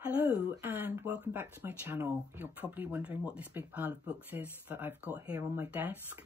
Hello and welcome back to my channel. You're probably wondering what this big pile of books is that I've got here on my desk,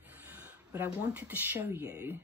but I wanted to show you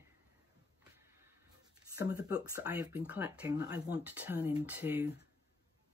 some of the books that I have been collecting that I want to turn into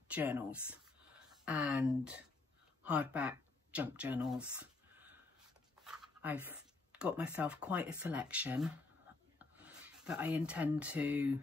journals and hardback junk journals. I've got myself quite a selection that I intend to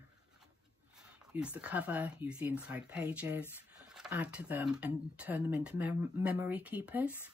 use the cover, use the inside pages, add to them and turn them into mem memory keepers.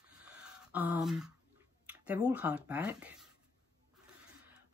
Um, they're all hardback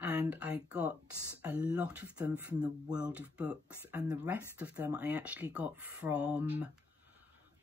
and I got a lot of them from the World of Books and the rest of them I actually got from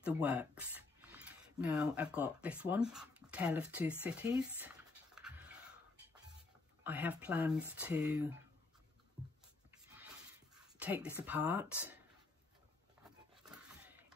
the works. Now I've got this one, Tale of Two Cities. I have plans to take this apart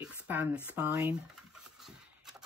expand the spine,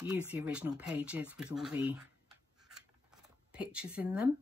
use the original pages with all the pictures in them.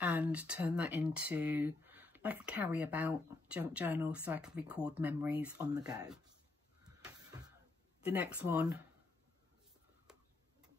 And turn that into like a carry about junk journal so I can record memories on the go. The next one,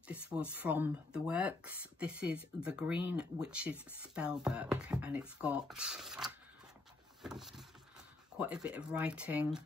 this was from the works. This is The Green Witch's Spellbook and it's got quite a bit of writing,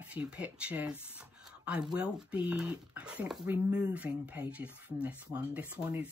a few pictures. I will be, I think, removing pages from this one. This one is,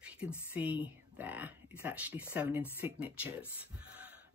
if you can see there, it's actually sewn in signatures.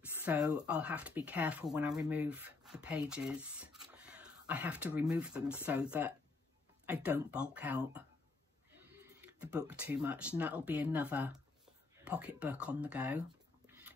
So I'll have to be careful when I remove the pages. I have to remove them so that I don't bulk out the book too much. And that'll be another pocketbook on the go.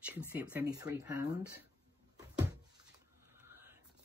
As you can see, it was only £3.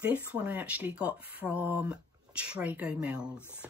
This one I actually got from Trago Mills.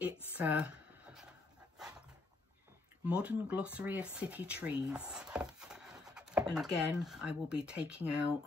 It's a modern glossary of city trees. And again, I will be taking out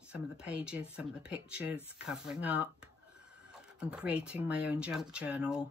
some of the pages, some of the pictures, covering up and creating my own junk journal.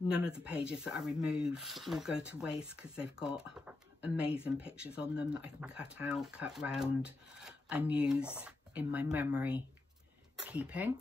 None of the pages that I remove will go to waste because they've got amazing pictures on them that I can cut out, cut round and use in my memory keeping.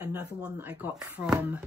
Another one that I got from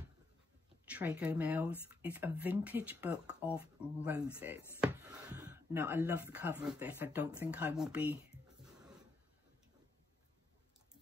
Trago Mills is a vintage book of roses. Now I love the cover of this. I don't think I will be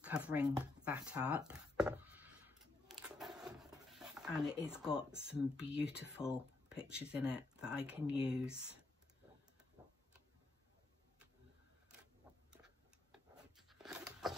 covering that up. And it has got some beautiful pictures in it that I can use. I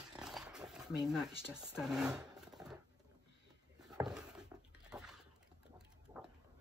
mean, that's just stunning.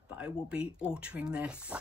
But I will be altering this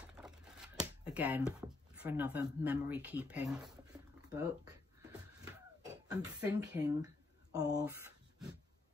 again for another memory keeping book. I'm thinking of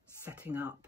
setting up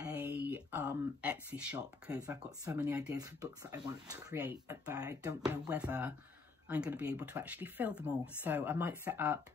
a um, Etsy shop because I've got so many ideas for books that I want to create, but I don't know whether I'm going to be able to actually fill them all. So I might set up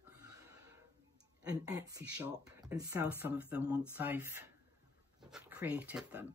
an Etsy shop and sell some of them once I've created them.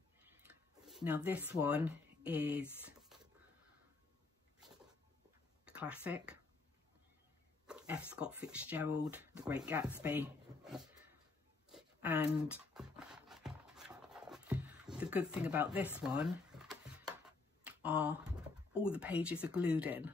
Now this one is classic. F. Scott Fitzgerald, The Great Gatsby. And the good thing about this one are all the pages are glued in.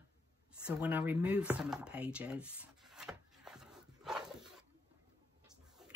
So when I remove some of the pages,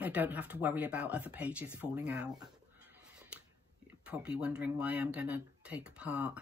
I don't have to worry about other pages falling out. You're probably wondering why I'm going to take apart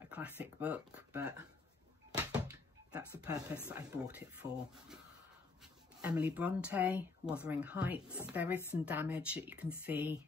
a classic book, but that's the purpose I bought it for. Emily Bronte, Wuthering Heights. There is some damage that you can see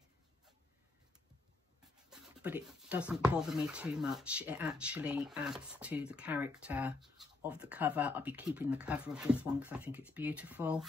but it doesn't bother me too much. It actually adds to the character of the cover. I'll be keeping the cover of this one because I think it's beautiful.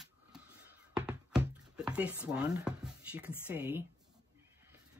But this one, as you can see,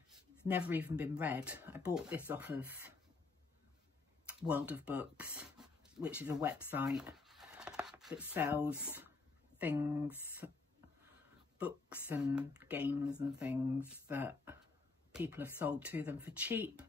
it's never even been read. I bought this off of World of Books, which is a website that sells things, books and games and things that people have sold to them for cheap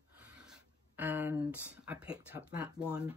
and I picked up that one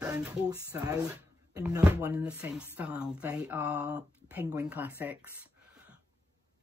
and also another one in the same style. They are Penguin Classics.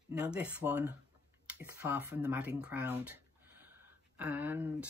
Now this one is Far From the Madding Crowd and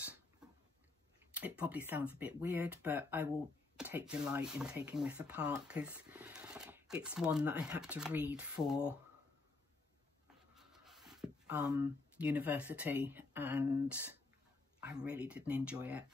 it probably sounds a bit weird but I will take delight in taking this apart because it's one that I had to read for um, university and I really didn't enjoy it.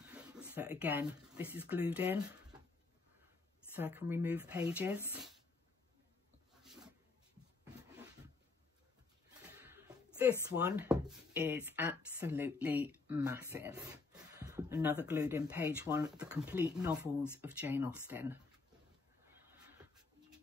So again, this is glued in so I can remove pages. This one is absolutely massive. Another glued in page one, the complete novels of Jane Austen.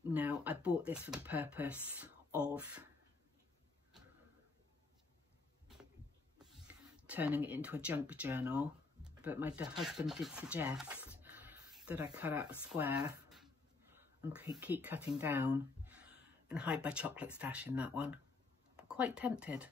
Now, I bought this for the purpose of turning it into a junk journal, but my husband did suggest that I cut out a square and keep cutting down and hide my chocolate stash in that one. Quite tempted.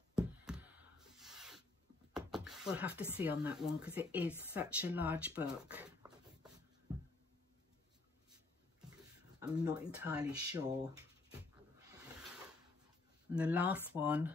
We'll have to see on that one because it is such a large book. I'm not entirely sure. And the last one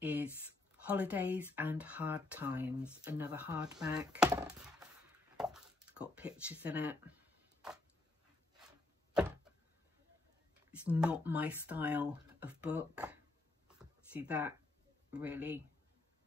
is Holidays and Hard Times, another hardback. Got pictures in it. It's not my style of book. See that really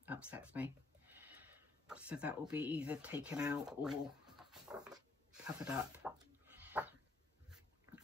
upsets me. So that will be either taken out or covered up.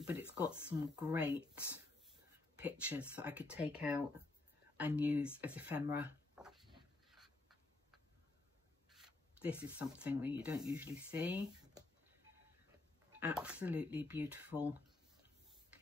But it's got some great pictures that I could take out and use as ephemera. This is something that you don't usually see. Absolutely beautiful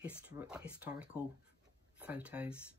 histor historical photos.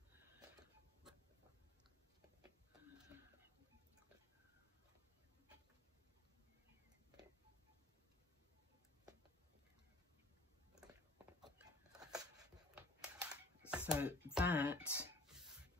So that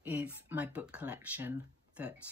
is my book collection that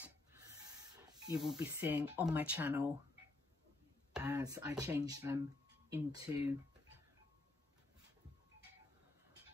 you will be seeing on my channel as I change them into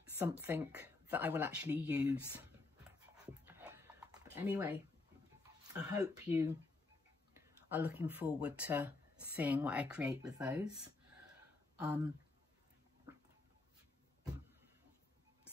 something that I will actually use. But anyway, I hope you are looking forward to seeing what I create with those. Um,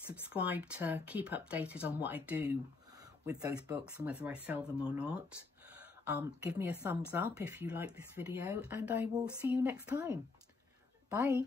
subscribe to keep updated on what I do with those books and whether I sell them or not. Um, give me a thumbs up if you like this video and I will see you next time. Bye.